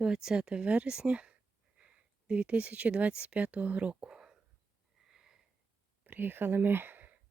20 вересня 2025 року. Приїхали ми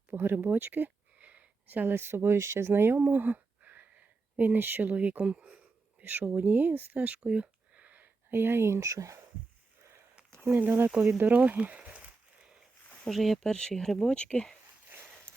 по грибочки, взяли з собою ще знайомого. Він із чоловіком пішов однією стежкою, а я іншою. Недалеко від дороги вже є перші грибочки.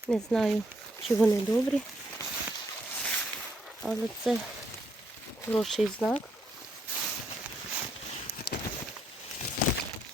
Не знаю, чи вони добрі, але це хороший знак,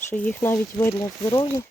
що їх навіть видно з дороги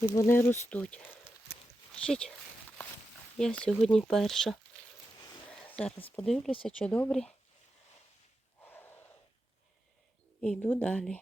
і вони ростуть. Я сьогодні перша. Зараз подивлюся, чи добрі. І йду далі.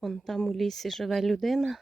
Вон там у лісі живе людина.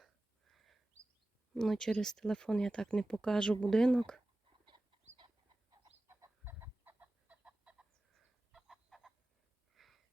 Ну, через телефон я так не покажу будинок.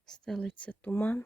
Стелиться туман.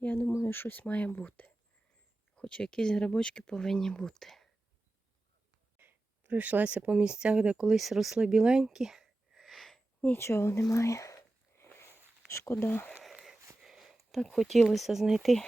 Я думаю, щось має бути. Хоч якісь грибочки повинні бути. Пройшлася по місцях, де колись росли біленькі. Нічого немає. Шкода. Так хотілося знайти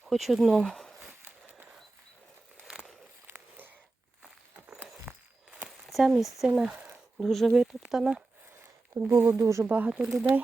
хоч одного. Ця місцина дуже витоптана. Тут було дуже багато людей.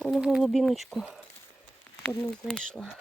Вон голубіночку одну знайшла.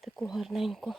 Таку гарненьку.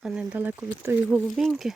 А недалеко від тої голубіньки.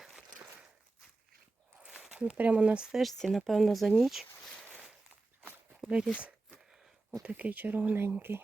ну, Прямо на стежці, напевно, за ніч виріс отакий червоненький.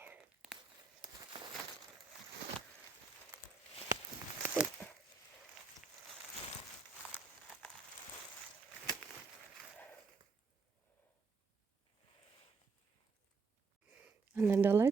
А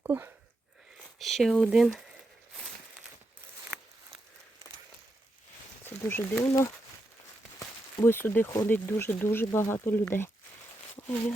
недалеко ще один. Це дуже дивно, бо сюди ходить дуже-дуже багато людей. Ой-ой.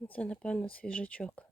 Ну, Це, напевно, свіжачок.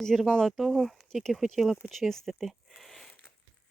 Зірвала того, тільки хотіла почистити.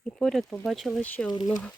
І поряд побачила ще одного.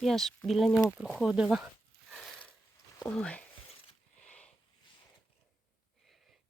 Я ж біля нього проходила. Ой.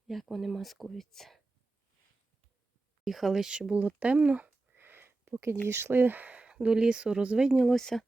Як вони маскуються. Їхали ще було темно, поки дійшли до лісу, розвиднілося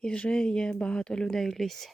і вже є багато людей в лісі.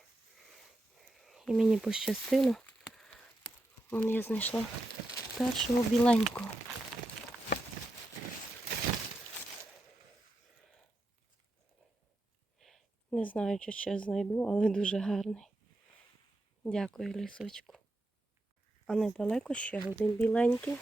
І мені пощастило. Вон я знайшла першого біленького. Не знаю, чи ще знайду, але дуже гарний. Дякую, лісочку. А недалеко ще один біленький.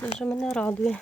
Це вже мене радує.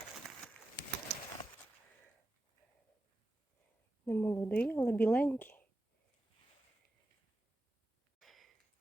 Не молодий, але біленький.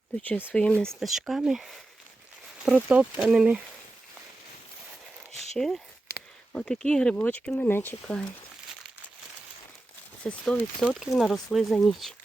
Йдучи своїми стежками протоптаними. Ще отакі грибочки мене чекають. Це 100% наросли за ніч.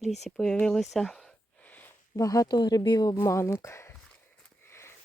В лісі появилося багато грибів обманок.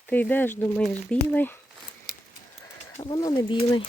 Ти йдеш, думаєш, білий, а воно не білий.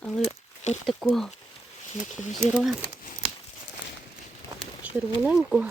Але от такого, як його зірвати, червоненького,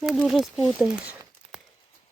не дуже спутаєш.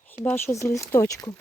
Хіба що з листочком.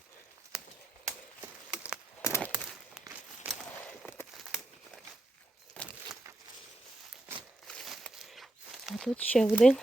А тут ще один.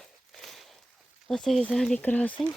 Оце взагалі красень.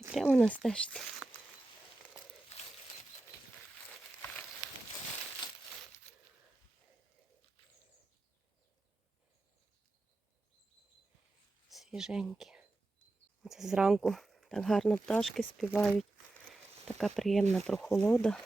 І прямо на стежці. Свіженькі. Це зранку так гарно пташки співають. Така приємна прохолода.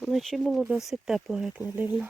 Вночі було досить тепло, як не дивно.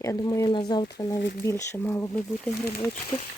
Я думаю, на завтра навіть більше мало би бути грибочків.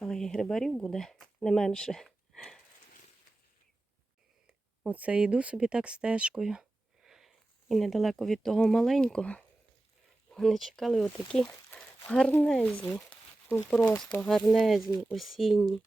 Але і грибарів буде не менше. Оце йду собі так стежкою. І недалеко від того маленького. Вони чекали отакі гарнезні. Ну просто гарнезні, осінні.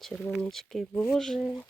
Червонячки, боже.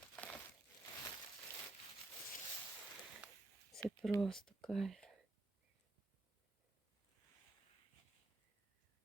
Це просто кайф.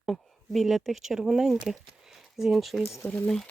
О, біля тих червоненьких з іншої сторони.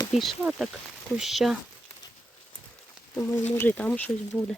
Обійшла так куща. Думаю, може і там щось буде.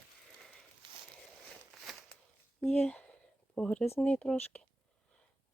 Є погризаний трошки.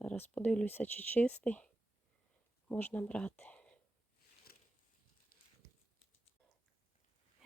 Зараз подивлюся, чи чистий. Можна брати.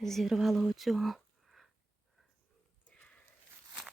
Зірвала оцього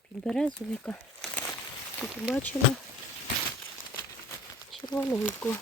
підберезовика. І побачила червоненьку.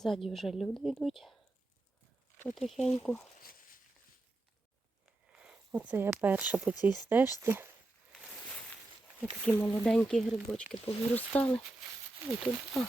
Ззаді вже люди йдуть потихеньку. Оце я перша по цій стежці. Ось такі молоденькі грибочки повиростали. І тут, а.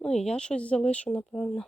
Ну і я щось залишу, напевно.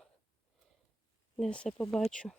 Не все побачу.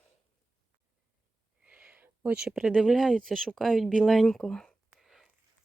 Очі придивляються, шукають біленького,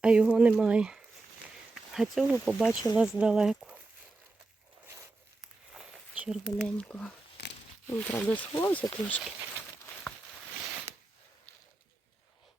а його немає. А цього побачила здалеку. Червоненького. Він, правда, сховався трошки.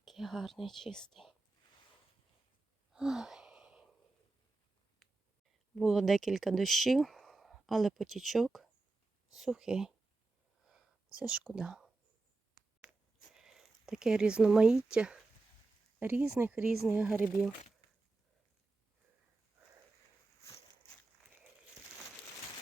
Який гарний, чистий. Ой. Було декілька дощів, але потічок сухий. Це шкода. Таке різноманіття різних різних грибів.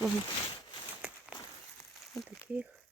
Ось таких.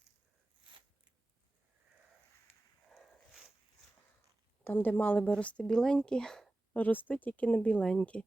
Там, де мали би рости біленькі, ростуть тільки не біленькі.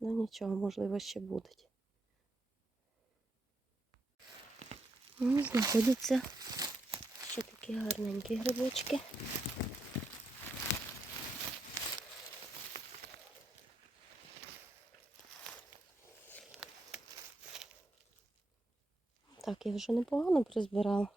Ну нічого, можливо, ще будуть. Ну, знаходяться ще такі гарненькі грибочки. Так, я вже непогано призбирала.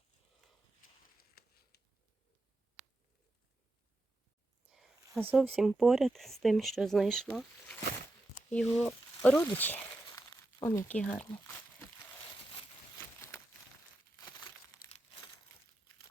А зовсім поряд з тим, що знайшла його родичі. Он який гарний.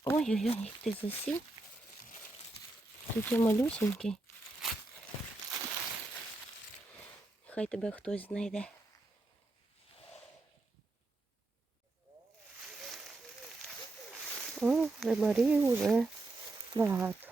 Ой-ой-ой, як ти засів. Тут є малюсенький. Хай тебе хтось знайде. О, рибарів вже багато.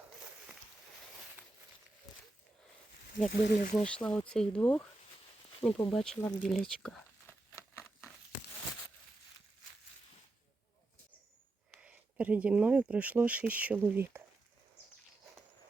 Якби не знайшла оцих двох, не побачила б білячка. Переді мною пройшло шість чоловік.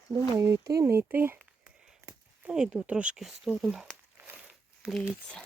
Думаю, йти, не йти. Та йду трошки в сторону. Дивіться,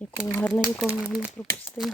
якого гарненького вони пропустили.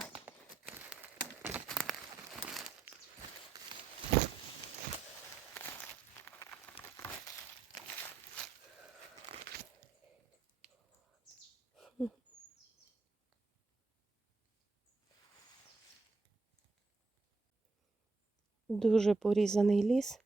Дуже порізаний ліс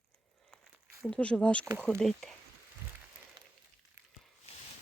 і дуже важко ходити.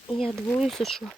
І я дивуюся, що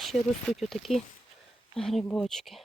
ще ростуть отакі грибочки.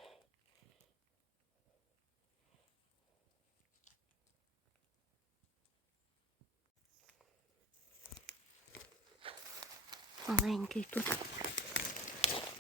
Маленький тут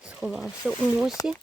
сховався у мосі.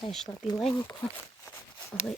Знайшла біленьку, але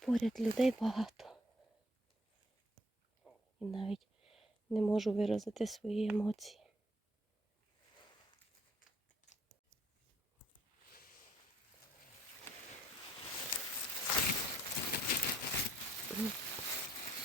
поряд людей багато. І навіть не можу виразити свої емоції.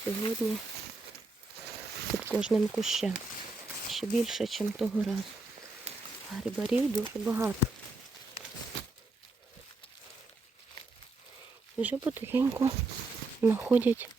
Сьогодні під кожним кущем. Ще більше, ніж того разу. Грибарів дуже багато. Вже потихеньку знаходять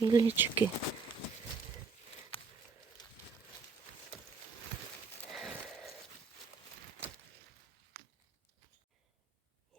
білячки.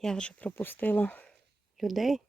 Я вже пропустила людей.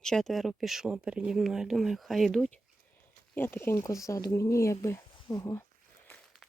Четверо пішло переді мною. Думаю, хай йдуть. Я тихенько ззаду. Мені якби, ого,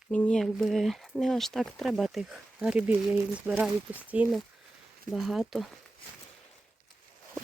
мені якби не аж так треба тих грибів. Я їх збираю постійно, багато.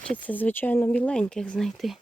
Хочеться, звичайно, біленьких знайти.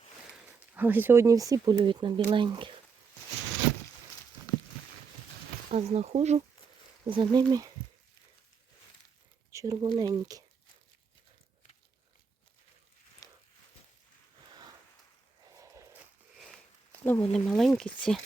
Але сьогодні всі полюють на біленьких. А знаходжу за ними червоненькі. Ну, вони маленькі ці,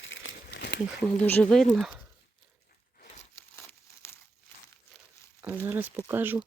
їх не дуже видно. А зараз покажу,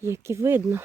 які видно.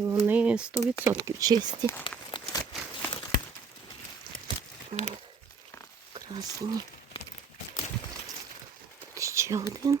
І вони 100% чисті. Красні. Ще один.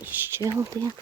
І ще один.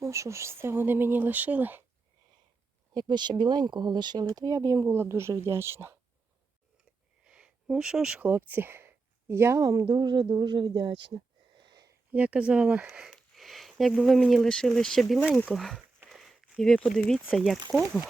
Ну що ж, це вони мені лишили. Якби ще біленького лишили, то я б їм була дуже вдячна. Ну що ж, хлопці, я вам дуже-дуже вдячна. Я казала, якби ви мені лишили ще біленького, і ви подивіться, якого.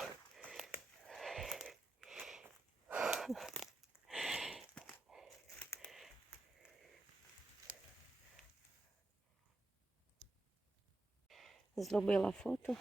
Зробила фото.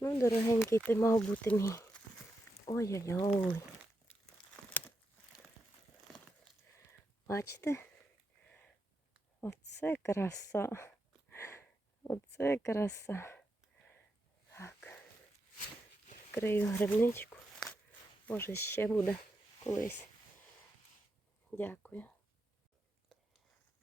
Ну, дорогенький, ти мав бути мій. Ой-ой-ой. Бачите? Оце краса. Оце краса. Так. Прикрию грибничку. Може ще буде колись. Дякую.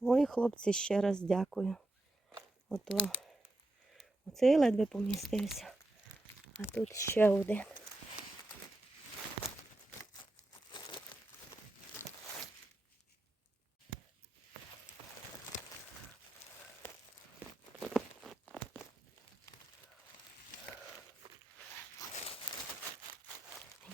Ой, хлопці, ще раз дякую. Ото оцей ледве помістився, а тут ще один.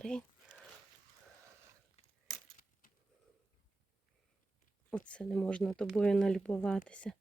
Річку. Оце не можна тобою налюбуватися.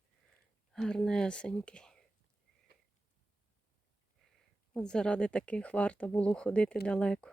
Гарнесенький. От заради таких варто було ходити далеко.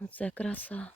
Оце краса.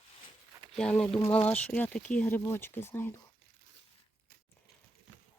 Я не думала, що я такі грибочки знайду.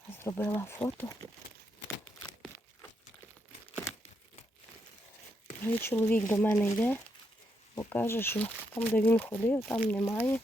Зробила фото. Вже чоловік до мене йде, бо каже, що там, де він ходив, там немає.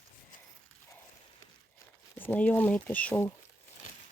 Знайомий пішов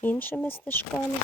іншими стежками.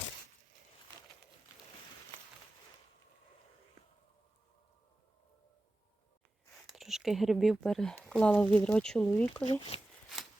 Трошки грибів переклала в відро чоловікові.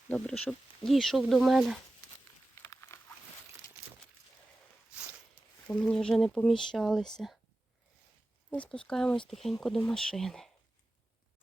Добре, щоб дійшов до мене. Бо мені вже не поміщалися. І спускаємось тихенько до машини.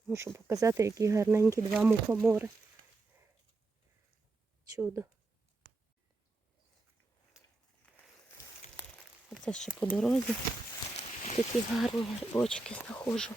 Мушу показати, які гарненькі два мухомори. Чудо. Оце ще по дорозі. Такі гарні грибочки знаходжу.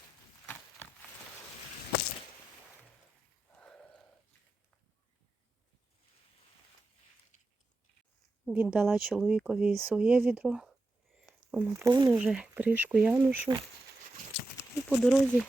Віддала чоловікові своє відро. Воно повне вже кришку я ношу. І по дорозі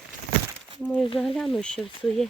думаю, загляну ще в своє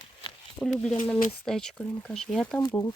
улюблене містечко. Він каже, я там був.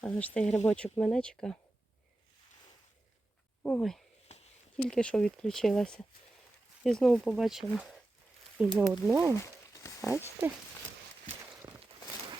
Але ж цей грибочок мене чекав. Ой, тільки що відключилася. І знову побачила і не одного. Бачите?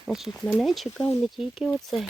Значить, мене чекав не тільки оцей,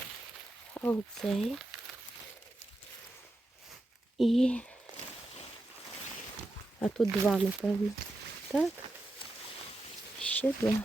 а оцей. І. А тут два, напевно. Так. Ще два.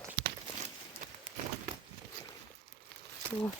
Ой.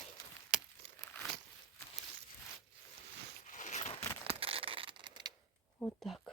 Отак.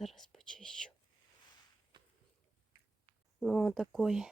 Зараз почищу. Ну, отакої.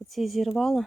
Оці зірвала.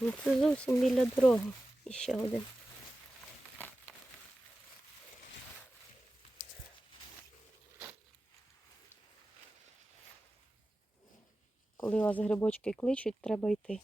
Ну, це зовсім біля дороги. І ще один. Коли вас грибочки кличуть, треба йти.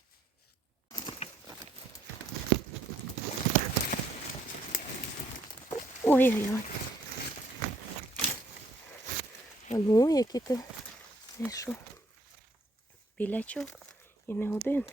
Ой-ой-ой. А ну, які ти знайшов? Білячок. І не один.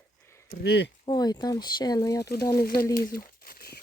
Три. Ой, там ще, ну я туди не залізу.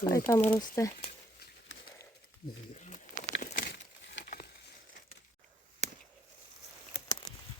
Хай там росте.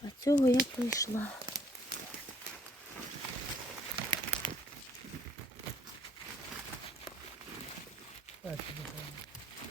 А цього я пройшла.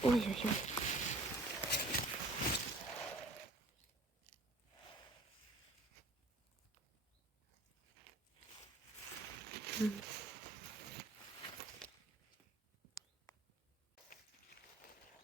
Ой-ой-ой.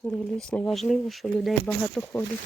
Дивлюсь, неважливо, що людей багато ходить.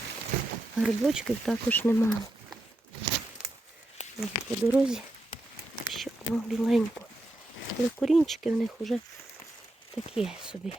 Грибочків також немає. По дорозі ще одного біленьку. Але корінчики в них вже такі собі.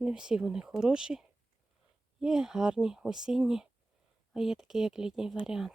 Не всі вони хороші. Є гарні, осінні, а є такий, як літній варіант.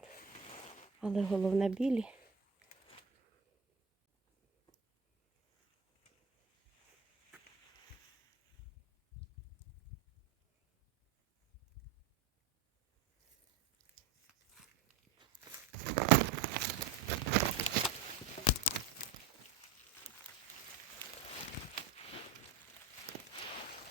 Але головне білі.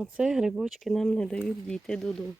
Оце грибочки нам не дають дійти додому.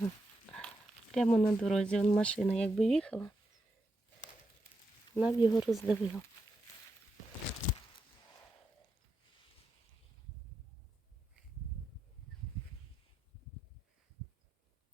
Прямо на дорозі. Вон машина якби їхала, вона б його роздавила.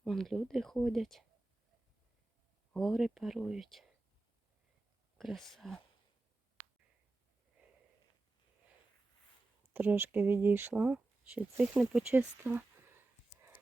Вон люди ходять, гори парують. Краса. Трошки відійшла, ще цих не почистила.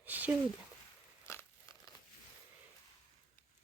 Ще один.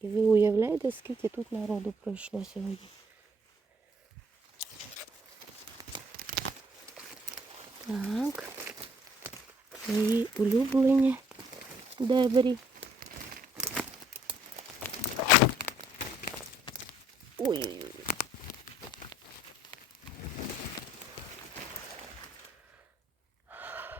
І ви уявляєте, скільки тут народу пройшло сьогодні? Так. Мої улюблені дебрі. Ой-ой-ой.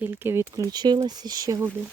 Тільки відключилася ще один.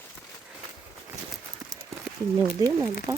Не один, а два.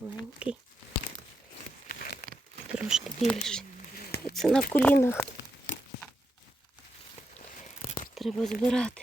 Маленький. Трошки більший. Це на колінах. Треба збирати.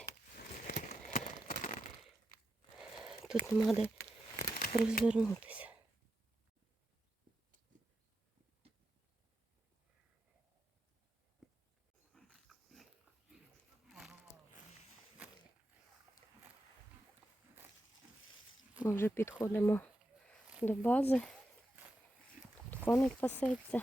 Тут нема де розвернутися. Ми вже підходимо до бази. Тут коник пасеться.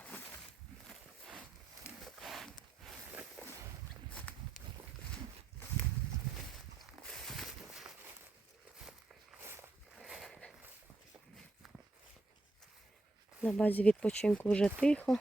На базі відпочинку вже тихо.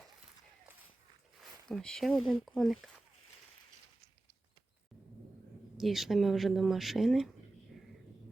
Ось ще один коник. Дійшли ми вже до машини.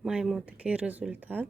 Маємо такий результат.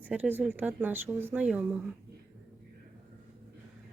Це результат нашого знайомого.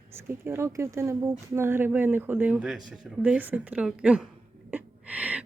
Скільки років ти не був на гриби, не ходив? 10 років. 10 років.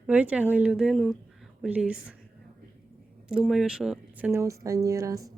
Витягли людину у ліс. Думаю, що це не останній раз.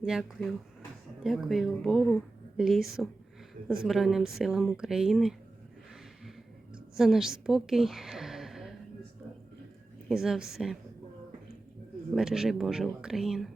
Дякую. Дякую Богу, лісу, Збройним силам України за наш спокій і за все. Бережи Боже Україну.